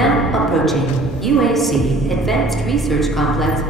Now approaching UAC Advanced Research Complex.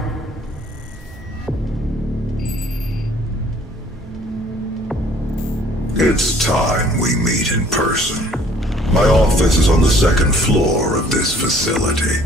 It's time we meet in person. My office is on the second floor of this facility.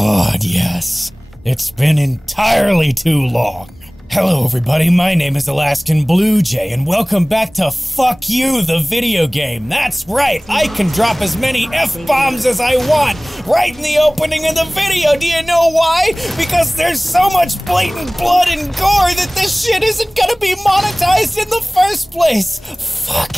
God, yes. It's been entirely too long. Hello, everybody. My name is Alaskan Blue Jay, and welcome back to Fuck You, the video game. That's right. I can drop as many F bombs as I want right in the opening of the video. Do you know why? Because there's so much blatant blood and gore that this shit isn't gonna be monetized in the first place. Fuck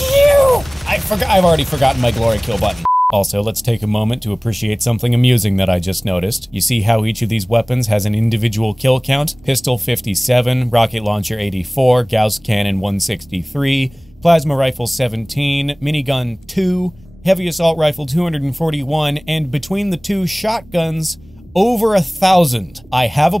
you. I forgot. I've already forgotten my glory kill button. Also, let's take a moment to appreciate something amusing that I just noticed. You see how each of these weapons has an individual kill count? Pistol 57, rocket launcher 84, Gauss cannon 163, plasma rifle 17, minigun 2, heavy assault rifle 241, and between the two shotguns, over a thousand. I have a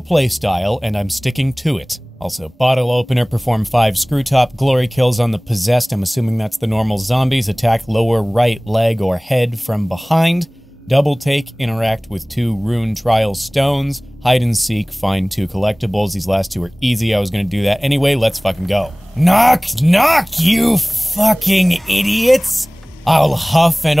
playstyle, and I'm sticking to it. Also, bottle opener, perform five screw top glory kills on the possessed. I'm assuming that's the normal zombies. Attack lower right leg or head from behind. Double take, interact with two rune trial stones. Hide and seek, find two collectibles. These last two are easy. I was gonna do that anyway. Let's fucking go. Knock, knock, you fucking idiots! I'll huff and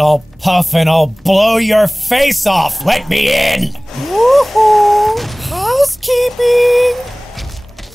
I'll puff and I'll blow your face off. Let me in. Woohoo! Housekeeping.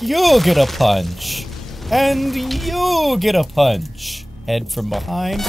You get a punch. And you get a punch. Head from behind.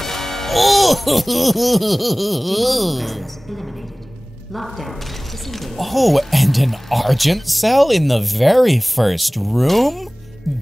Oh, and an Argent cell in the very first room?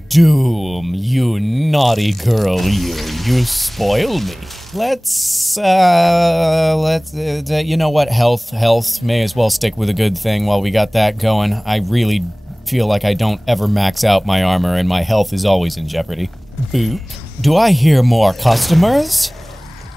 Doom, you naughty girl, you. You spoil me. Let's, uh, let's, uh, you know what? Health, health. May as well stick with a good thing while we got that going. I really feel like I don't ever max out my armor and my health is always in jeopardy. Boop. Do I hear more customers?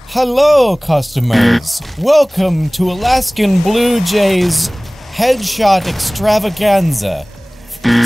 Hello, customers. Welcome to Alaskan Blue Jays Headshot Extravaganza.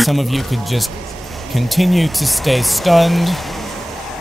Some of you could just continue to stay stunned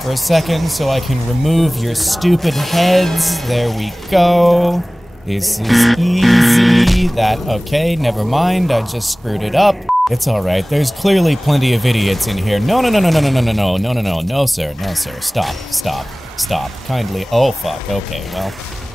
for a second so I can remove your stupid heads. There we go. This is easy. That, okay, never mind. I just screwed it up. It's alright. There's clearly plenty of idiots in here. No, no, no, no, no, no, no, no, no, no, no, no, no, sir. No, sir. Stop. Stop. Stop. Kindly. Oh, fuck. Okay, well.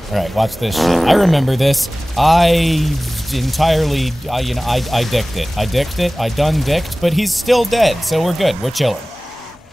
Alright, watch this shit. I remember this. I entirely, I, you know, I, I dicked it. I dicked it. I done dicked, but he's still dead, so we're good. We're chilling.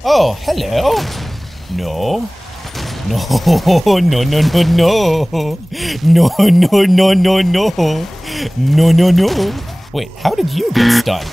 Oh, hello. No. No, no, no, no, no. No, no, no, no, no. No, no, no. Wait, how did you get stunned?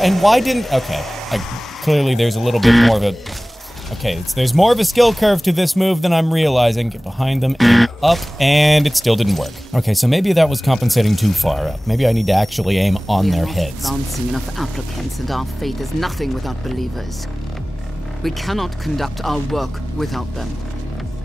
And why didn't... Okay, I, clearly there's a little bit more of a... Okay, it's, there's more of a skill curve to this move than I'm realizing. Get behind them, aim up, and it still didn't work. Okay, so maybe that was compensating too far up. Maybe I need to actually aim on their heads. Advancing enough applicants, and our fate is nothing without believers. We cannot conduct our work without them.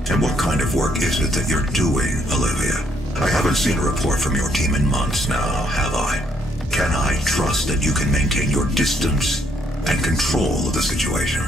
And what kind of work is it that you're doing, Olivia? I haven't seen a report from your team in months now, have I? Can I trust that you can maintain your distance and control of the situation?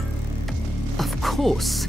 Of course.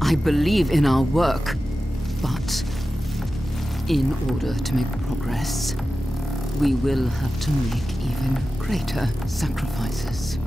I believe in our work, but in order to make progress, we will have to make even greater sacrifices.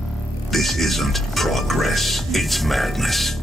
This isn't progress, it's madness.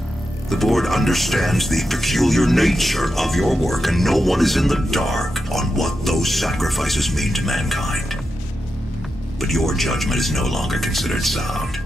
The board understands the peculiar nature of your work, and no one is in the dark on what those sacrifices mean to mankind. But your judgment is no longer considered sound.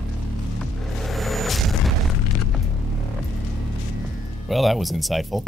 Well, that was insightful.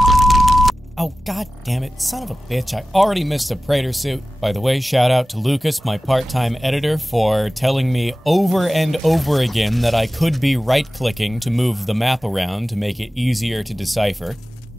Oh, god damn it, son of a bitch, I already missed a Praetor suit. By the way, shout out to Lucas, my part-time editor, for telling me over and over again that I could be right-clicking to move the map around to make it easier to decipher.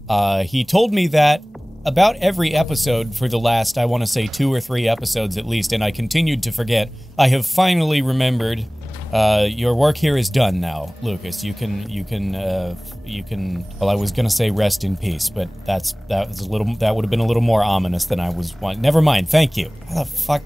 Uh, he told me that about every episode for the last, I want to say two or three episodes at least, and I continued to forget. I have finally remembered uh, your work here is done now, Lucas. You can, you can, uh, you can. Well, I was gonna say rest in peace, but that's that was a little. That would have been a little more ominous than I was. Want. Never mind. Thank you. How the fuck?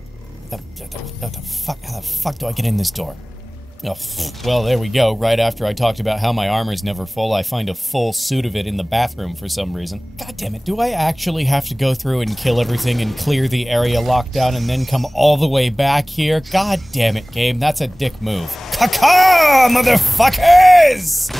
the, the, the, the fuck? How the fuck do I get in this door? Oh, well, there we go. Right after I talked about how my armor's never full, I find a full suit of it in the bathroom for some reason. God damn it, do I actually have to go through and kill everything and clear the area locked down and then come all the way back here? God damn it, game, that's a dick move. Caca, motherfuckers!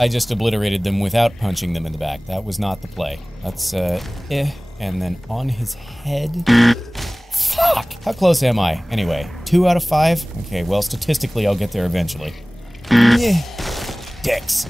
I just obliterated them without punching them in the back. That was not the play. That's, uh, eh. And then on his head. How close am I? Anyway, two out of five? Okay, well, statistically, I'll get there eventually. Hmm. Yeah. Dicks.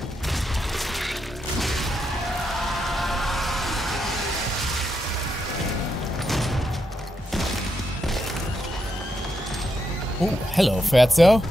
Oh, hello, Fatso.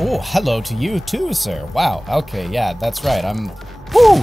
Oh, hello to you too, sir. Wow, okay, yeah, that's right. I'm. Whoo!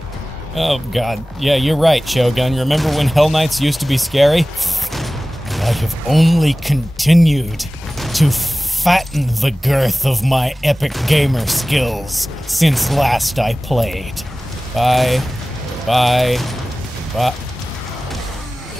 Oh god. Yeah, you're right, Shogun. Remember when Hell Knights used to be scary? I have only continued to fatten the girth of my epic gamer skills since last I played. Bye. Bye. Bye.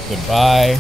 Goodbye.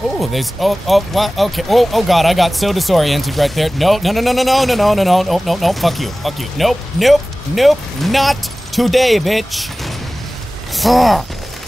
Oh, there's oh oh what okay oh oh god I got so disoriented right there no no no no no no no no no no no no no fuck you fuck you nope nope nope not today bitch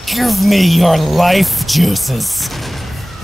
give me your life juices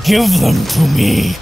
give them to me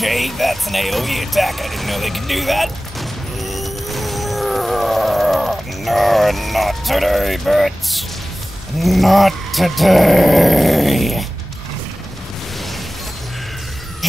Okay, that's an AoE attack. I didn't know they could do that. No, not today, bitch. Not today.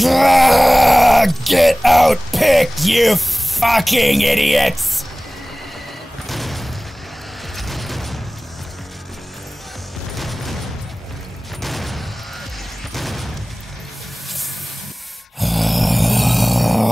Ah, get out, pick, you fucking idiots!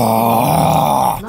Ah!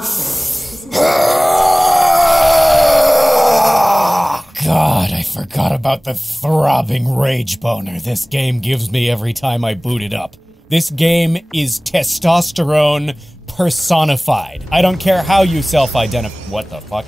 God, I forgot about the throbbing rage boner this game gives me every time I boot it up. This game is testosterone personified. I don't care how you self-identify. What the fuck?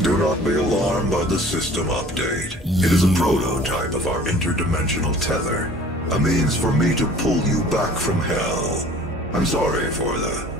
Do not be alarmed by the system update. It is a prototype of our interdimensional tether. A means for me to pull you back from hell. I'm sorry for the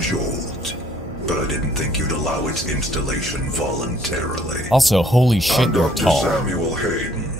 jolt, but I didn't think you'd allow its installation voluntarily. Also, holy shit, I'm you're Dr. tall. Samuel Hayden.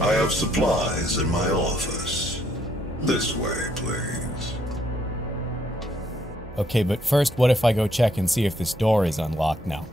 I have supplies in my office. This way, please. Okay, but first, what if I go check and see if this door is unlocked now?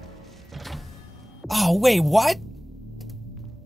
Oh, wait, what?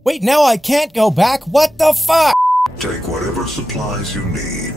Wait, now I can't go back? What the fuck? Take whatever supplies you need.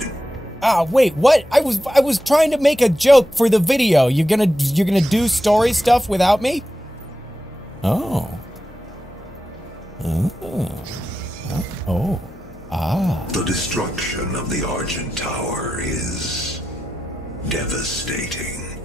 Ah, wait, what? I was I was trying to make a joke for the video. You're gonna you're gonna do story stuff without me? Oh. Oh. Oh. Ah. The destruction of the Argent Tower is devastating.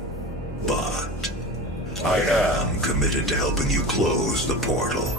But I am committed to helping you close the portal.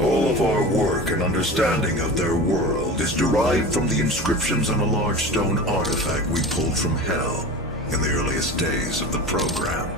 All of our work and understanding of their world is derived from the inscriptions on a large stone artifact we pulled from Hell in the earliest days of the program.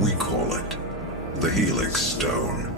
We call it the Helix Stone.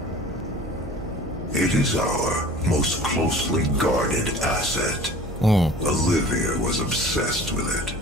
It is our most closely guarded asset. Hmm. Olivia was obsessed with it.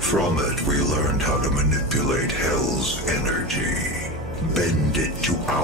From it, we learned how to manipulate Hell's energy, bend it to our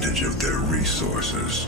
advantage of their resources.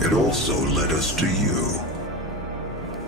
It also led us to you.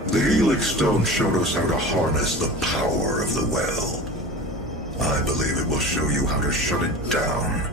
The Helix Stone showed us how to harness the power of the well. I believe it will show you how to shut it down.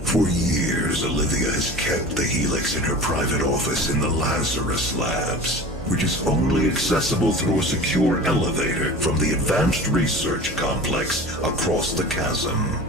For years, Olivia has kept the Helix in her private office in the Lazarus Labs, which is only accessible through a secure elevator from the Advanced Research Complex across the chasm.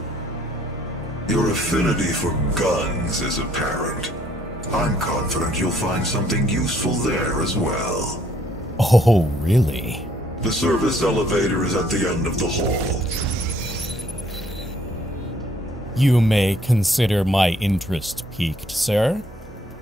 Your affinity for guns is apparent. I'm confident you'll find something useful there as well. Oh, really? The service elevator is at the end of the hall. You may consider my interest piqued, sir.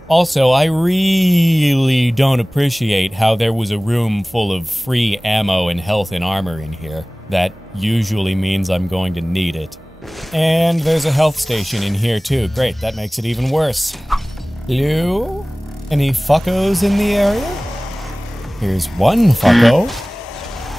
Also, I really don't appreciate how there was a room full of free ammo and health and armor in here. That usually means I'm going to need it. And there's a health station in here too. Great, that makes it even worse. Hello? Any fuckos in the area? Here's one fucko.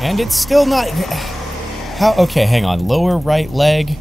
And it's still not... How? Okay, hang on. Lower right leg.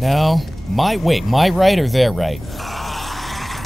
No. My... Wait, my right or their right?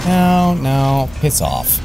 No, no. Piss off.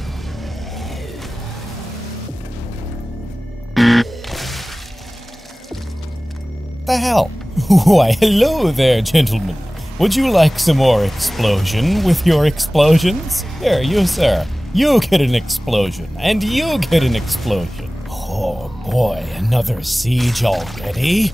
The hell? Why, hello there, gentlemen. Would you like some more explosion with your explosions? Here, you, sir. You get an explosion, and you get an explosion. Oh boy, another siege already?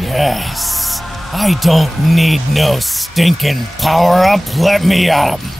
Yes. I don't need no stinking power up. Let me at him.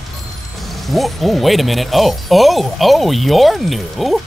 Oh, wait a minute. Oh, oh, oh, you're new?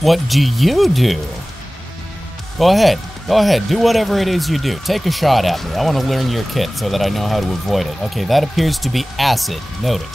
What do you do? Go ahead. Go ahead. Do whatever it is you do. Take a shot at me. I want to learn your kit so that I know how to avoid it. Okay, that appears to be acid. Noted.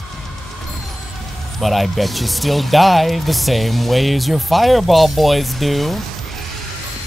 But I bet you still die the same way as your fireball boys do.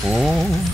Oh.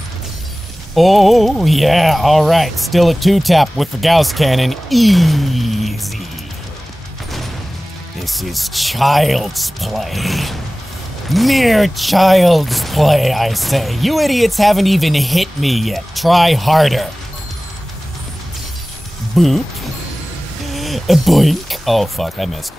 Oh, yeah, alright. Still a two-tap with the Gauss cannon. Easy. This is child's play. Mere child's play, I say. You idiots haven't even hit me yet. Try harder. Boop. A boink. Oh, fuck, I missed.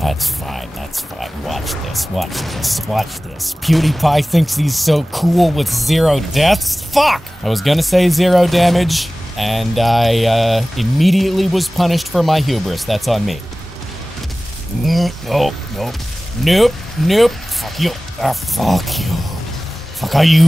That's fine, that's fine. Watch this, watch this, watch this. PewDiePie thinks he's so cool with zero deaths? Fuck! I was gonna say zero damage, and I uh, immediately was punished for my hubris. That's on me. Mm, Nope, nope. Nope, nope. Fuck you. Ah, fuck you. Fuck are you?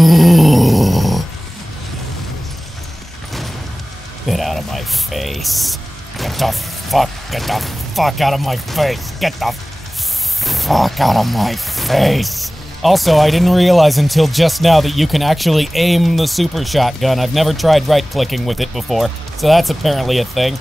Get out of my face. Get the fuck, get the fuck out of my face. Get the fuck out of my face. Also, I didn't realize until just now that you can actually aim the super shotgun. I've never tried right clicking with it before, so that's apparently a thing.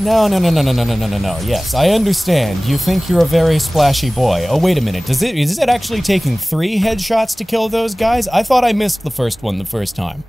No, no, no, no, no, no, no, no, no, no. Yes, I understand. You think you're a very splashy boy. Oh, wait a minute. Does it is it actually taking three headshots to kill those guys? I thought I missed the first one the first time.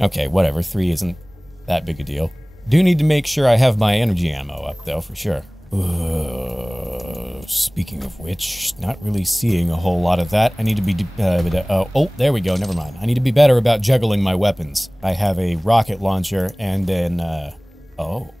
Okay, whatever. Three isn't that big a deal. Do need to make sure I have my energy ammo up, though, for sure. Uh, speaking of which, not really seeing a whole lot of that. I need to be. Uh, uh, oh, there we go. Never mind. I need to be better about juggling my weapons. I have a rocket launcher and then. Uh, oh.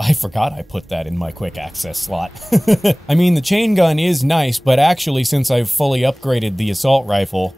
I forgot I put that in my quick access slot. I mean, the chain gun is nice, but actually, since I've fully upgraded the assault rifle,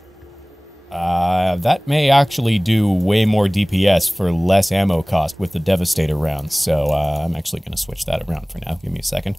uh, that may actually do way more DPS for less ammo cost with the Devastator rounds, so uh, I'm actually going to switch that around for now. Give me a second.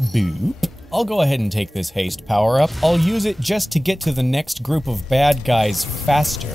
Boop. I'll go ahead and take this haste power up. I'll use it just to get to the next group of bad guys faster.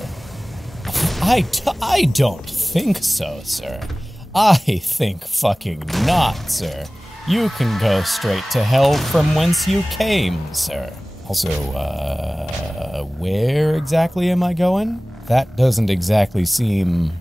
I, d- I don't think so, sir. I think fucking not, sir. You can go straight to hell from whence you came, sir. Also, uh, where exactly am I going? That doesn't exactly seem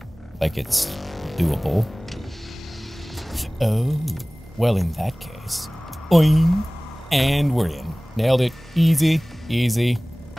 like it's doable. Oh, well, in that case, oing, and we're in. Nailed it. Easy, easy.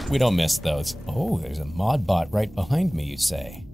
We don't miss those. Oh, there's a mod bot right behind me, you say.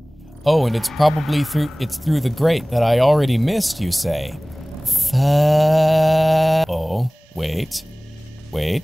Oh, and it's probably through it's through the grate that I already missed, you say. Fu- Oh, wait. Wait.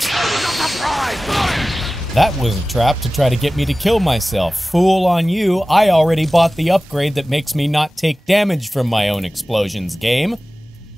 That was a trap to try to get me to kill myself. Fool on you, I already bought the upgrade that makes me not take damage from my own explosions game.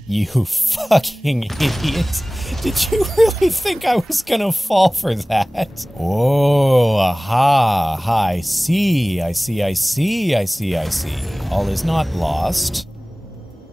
You fucking idiot. Did you really think I was gonna fall for that? Oh, aha, I see, I see, I see, I see, I see. All is not lost.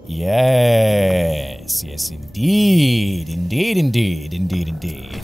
Yes, yes, indeed, indeed, indeed, indeed, indeed.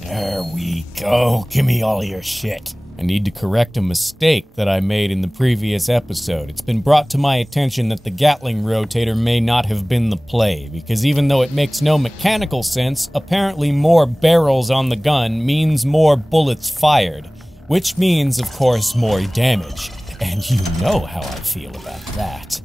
There we go. Give me all your shit. I need to correct a mistake that I made in the previous episode. It's been brought to my attention that the Gatling rotator may not have been the play, because even though it makes no mechanical sense, apparently more barrels on the gun means more bullets fired, which means, of course, more damage. And you know how I feel about that.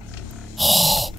Oh,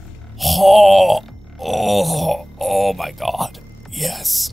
oh, oh, oh my god. Yes.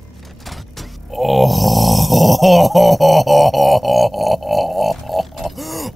Oh,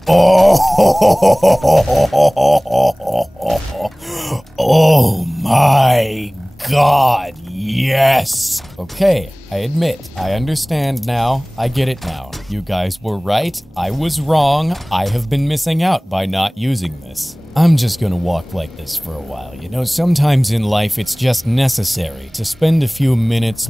oh my god, yes. Okay, I admit, I understand now. I get it now. You guys were right. I was wrong. I have been missing out by not using this. I'm just gonna walk like this for a while. You know, sometimes in life it's just necessary to spend a few minutes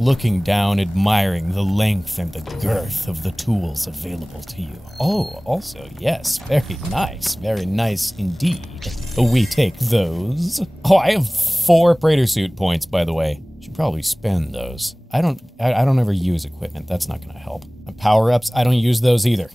looking down, admiring the length and the girth of the tools available to you. Oh, also, yes, very nice, very nice indeed. We take those. Oh, I have four Praetor suit points, by the way. Should probably spend those. I don't, I, I don't ever use equipment. That's not gonna help. Power-ups, I don't use those either.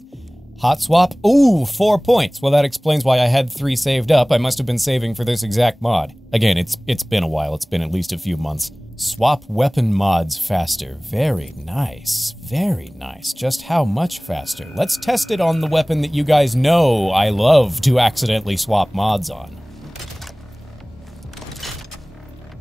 Hot swap? Ooh, four points. Well, that explains why I had three saved up. I must have been saving for this exact mod. Again, it's it's been a while. It's been at least a few months. Swap weapon mods faster. Very nice. Very nice. Just how much faster? Let's test it on the weapon that you guys know I love to accidentally swap mods on.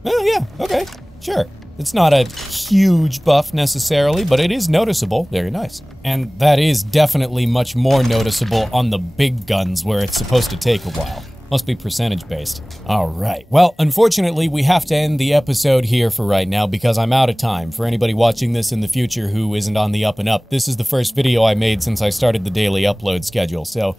Oh, yeah, okay, sure. It's not a huge buff necessarily, but it is noticeable. Very nice. And that is definitely much more noticeable on the big guns where it's supposed to take a while. Must be percentage based. All right. Well, unfortunately, we have to end the episode here for right now because I'm out of time. For anybody watching this in the future who isn't on the up and up, this is the first video I made since I started the daily upload schedule. So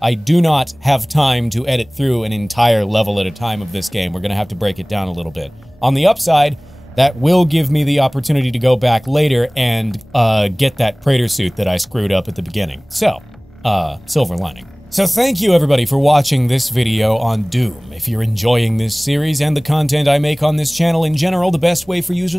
I do not have time to edit through an entire level at a time of this game. We're going to have to break it down a little bit. On the upside, that will give me the opportunity to go back later and uh, get that Praetor suit that I screwed up at the beginning. So, uh, silver lining. So thank you everybody for watching this video on Doom. If you're enjoying this series and the content I make on this channel in general, the best way for you to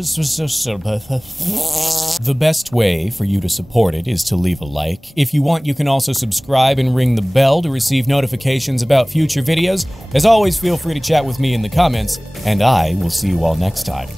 the best way for you to support it is to leave a like. If you want, you can also subscribe and ring the bell to receive notifications about future videos. As always, feel free to chat with me in the comments, and I will see you all next time.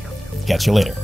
Catch you later.